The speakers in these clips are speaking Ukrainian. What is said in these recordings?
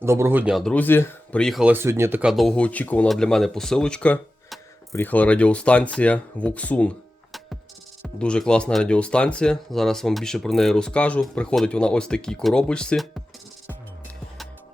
Доброго дня, друзі. Приїхала сьогодні така довгоочікувана для мене посилочка. Приїхала радіостанція Воксун. Дуже класна радіостанція. Зараз вам більше про неї розкажу. Приходить вона ось в такій коробочці.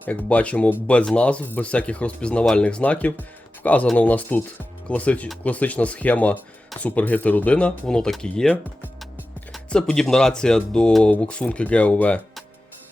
Як бачимо, без назв, без всяких розпізнавальних знаків. Вказано у нас тут класич- класична схема супергетеродина, воно так і є. Це подібна рація до Voxun GOV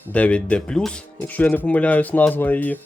9D, якщо я не помиляюсь, назва її.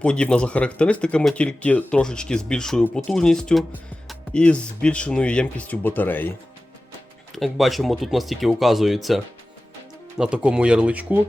Подібна за характеристиками, тільки трошечки з більшою потужністю і збільшеною ємкістю батареї. Як бачимо, тут настільки указується на такому ярличку.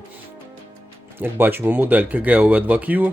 Як бачимо, модель KGOV2Q,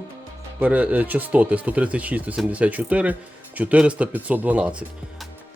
е, частоти 136, 174, 400, 512.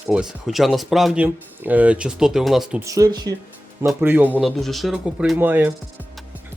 Ось. Хоча насправді е, частоти у нас тут ширші, на прийом вона дуже широко приймає.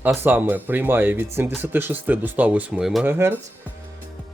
А саме приймає від 76 до 108 МГц.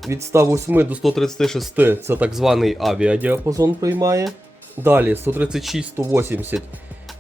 Від 108 до 136 це так званий авіадіапазон приймає. Далі 136-180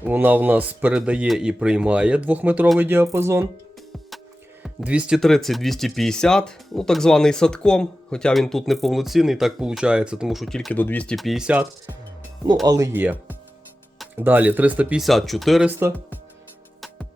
вона в нас передає і приймає двохметровий діапазон. 230-250, ну так званий садком, хоча він тут не повноцінний, так виходить, тому що тільки до 250. Ну, але є. Далі 350-400.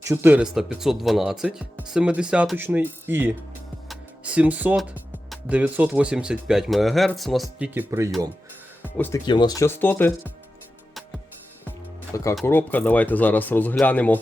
400 512 70 і 700 985 МГц у нас тільки прийом. Ось такі у нас частоти. Така коробка. Давайте зараз розглянемо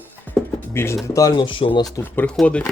більш детально, що у нас тут приходить.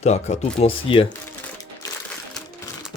Так, а тут у нас є,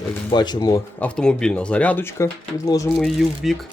як бачимо, автомобільна зарядочка. Відложимо її в бік.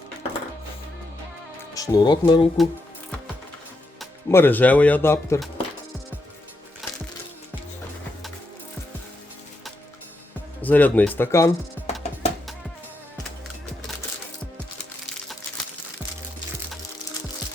Шнурок на руку мережевий адаптер. Зарядний стакан.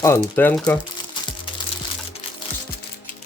Антенка.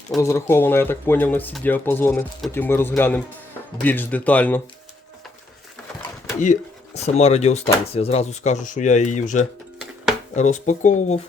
Розрахована, я так поняв, на всі діапазони. Потім ми розглянемо більш детально. І сама радіостанція. Зразу скажу, що я її вже розпаковував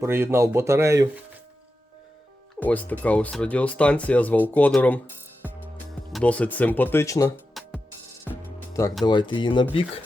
приєднав батарею. Ось така ось радіостанція з валкодером. Досить симпатична. Так, давайте її на бік.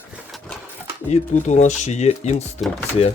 І тут у нас ще є інструкція.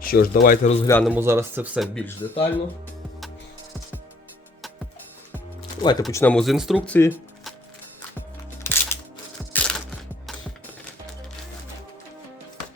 Що ж, давайте розглянемо зараз це все більш детально. Давайте почнемо з інструкції.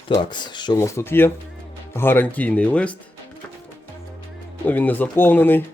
Так, що в нас тут є? Гарантійний лист. Ну, Він не заповнений.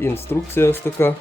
Інструкція ось така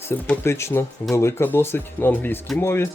симпатична, велика досить на англійській мові.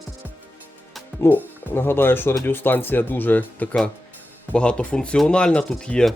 Ну, Нагадаю, що радіостанція дуже така багатофункціональна. Тут є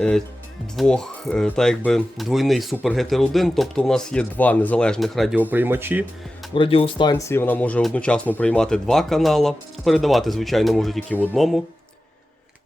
е, двох, е, так якби двойний супергетер 1, тобто у нас є два незалежних радіоприймачі в радіостанції. Вона може одночасно приймати два канала. Передавати, звичайно, може тільки в одному.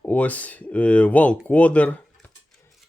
Ось е.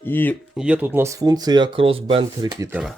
І є тут у нас функція crossband репітера.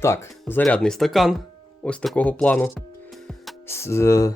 Так, зарядний стакан ось такого плану. Е,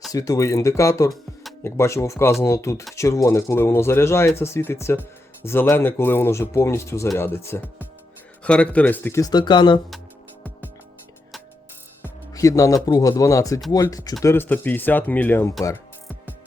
Світовий індикатор. Як бачимо, вказано тут червоне, коли воно заряджається, світиться, зелене, коли воно вже повністю зарядиться. Характеристики стакана. Вхідна напруга 12 вольт 450 мА.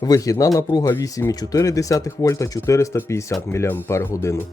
Вихідна напруга 8,4 вольта 450 мАч.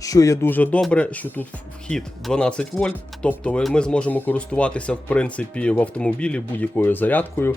Що є дуже добре, що тут вхід 12 вольт, тобто ми зможемо користуватися в принципі в автомобілі будь-якою зарядкою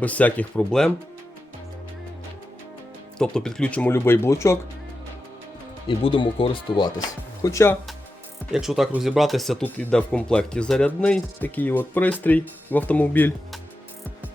без всяких проблем. Тобто підключимо будь-який блочок і будемо користуватись. Хоча, якщо так розібратися, тут йде в комплекті зарядний такий от пристрій в автомобіль.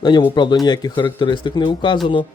На ньому, правда, ніяких характеристик не указано,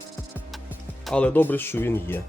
але добре, що він є.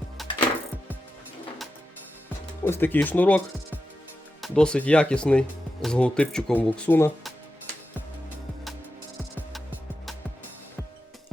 Ось такий шнурок, досить якісний, з логотипчиком Воксуна.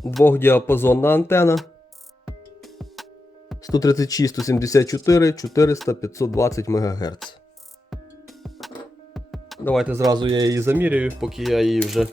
Двохдіапазонна антена. 136, 174, 400, 520 МГц. Давайте зразу я її заміряю, поки я її вже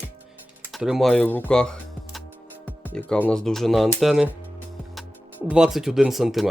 тримаю в руках. Яка в нас довжина антени? 21 см.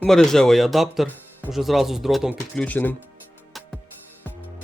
Мережевий адаптер вже зразу з дротом підключеним.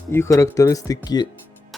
І характеристики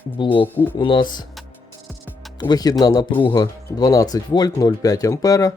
блоку у нас вихідна напруга 12 вольт 0,5 ампера.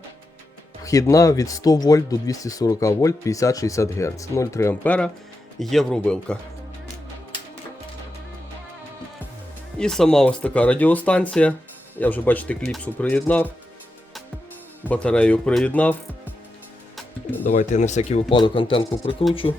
Вхідна від 100 вольт до 240 вольт 50-60 Гц. 0,3 ампера євровилка. І сама ось така радіостанція. Я вже бачите, кліпсу приєднав. Батарею приєднав. Давайте я на всякий випадок антенку прикручу.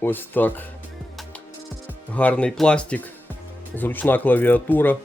Ось так. Гарний пластик, зручна клавіатура.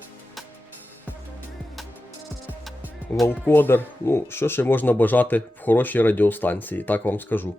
Валкодер. Ну, що ще можна бажати в хорошій радіостанції, так вам скажу.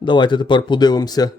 Давайте тепер подивимося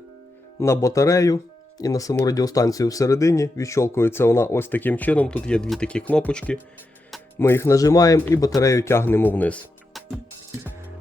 на батарею і на саму радіостанцію всередині. Відщолкується вона ось таким чином. Тут є дві такі кнопочки. Ми їх нажимаємо і батарею тягнемо вниз.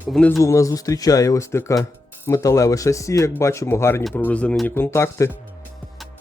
Внизу в нас зустрічає ось таке металеве шасі, як бачимо, гарні прорезинені контакти.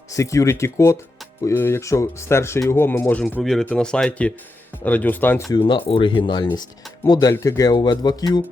Security код. Е, Якщо стерши його, ми можемо провірити на сайті радіостанцію на оригінальність. Модель KGOV 2Q,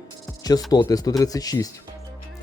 частоти 136,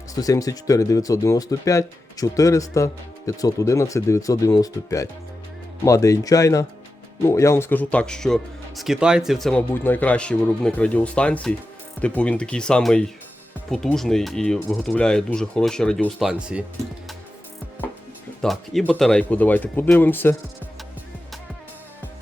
174 995, 400, 511 995. Made in China. Ну, я вам скажу так, що з китайців це, мабуть, найкращий виробник радіостанцій. Типу, він такий самий потужний і виготовляє дуже хороші радіостанції. Так, і батарейку давайте подивимося.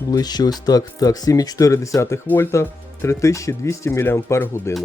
Ближче ось так. Так, 7,4 вольта, 3200 мАч.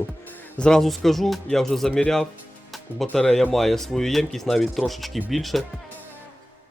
Зразу скажу, я вже заміряв. Батарея має свою ємкість навіть трошечки більше.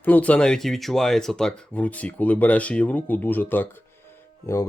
Ну, це навіть і відчувається так в руці. Коли береш її в руку, дуже так,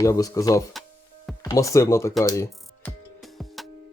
я, би сказав, масивна така і.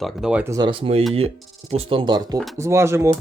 Так, давайте зараз ми її по стандарту зважимо.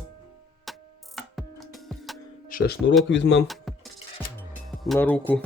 Ще шнурок візьмемо на руку.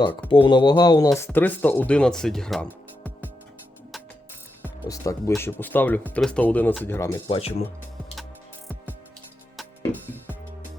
Так, повна вага у нас 311 грам. Ось так ближче поставлю. 311 грам, як бачимо.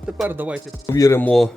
Тепер давайте повіримо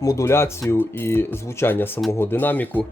модуляцію і звучання самого динаміку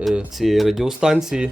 е, цієї радіостанції.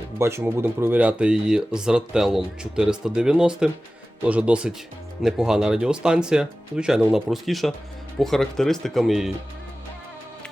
Як бачимо, будемо перевіряти її з рателом 490. Теж досить непогана радіостанція. Звичайно, вона простіша по характеристикам і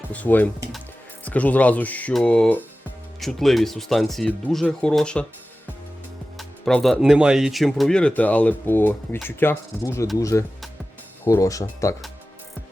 по своїм. Скажу зразу, що чутливість у станції дуже хороша. Правда, немає її чим провірити, але по відчуттях дуже-дуже хороша. Так.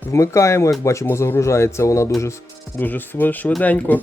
Вмикаємо, як бачимо, загружається вона дуже, дуже швиденько.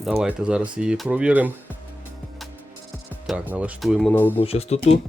Давайте зараз її провіримо. Так, налаштуємо на одну частоту.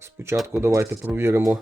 Спочатку давайте провіримо,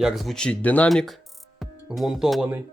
як звучить динамік вмонтований.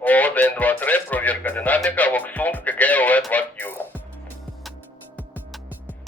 Один, два, провірка динаміка, Voxum КГОВ2Q.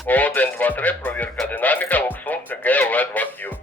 Один, два, провірка динаміка, Voxum КГОВ2Q.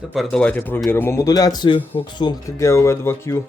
Тепер давайте провіримо модуляцію Voxum КГОВ2Q.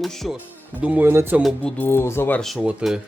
Ну що ж, думаю, на цьому буду завершувати е,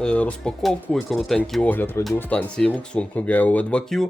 розпаковку і коротенький огляд радіостанції Voxung GOV 2Q.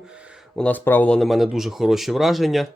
Вона справила на мене дуже хороші враження.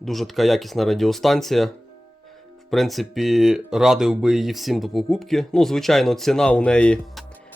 Дуже така якісна радіостанція. В принципі, радив би її всім до покупки. Ну, звичайно, ціна у неї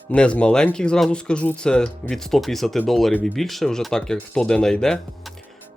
не з маленьких, зразу скажу. Це від 150 доларів і більше, вже так як хто де найде.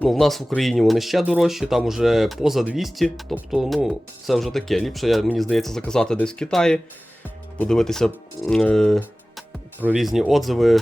Ну, в нас в Україні вони ще дорожчі, там вже поза 200. Тобто, ну, це вже таке. Ліпше, мені здається, заказати десь в Китаї, подивитися е, про різні отзиви в,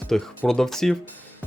в тих продавців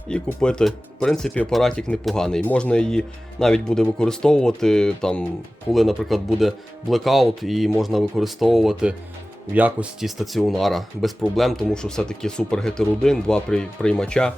і купити. В принципі, апаратик непоганий. Можна її навіть буде використовувати, там, коли, наприклад, буде блекаут, її можна використовувати в якості стаціонара без проблем, тому що все-таки GTR 1, два приймача.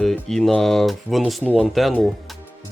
Е, І на виносну антенну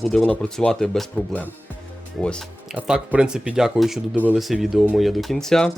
буде вона працювати без проблем. Ось. А так, в принципі, дякую, що додивилися відео моє до кінця.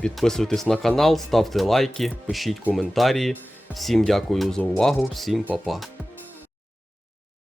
Підписуйтесь на канал, ставте лайки, пишіть коментарі. Всім дякую за увагу, всім па-па.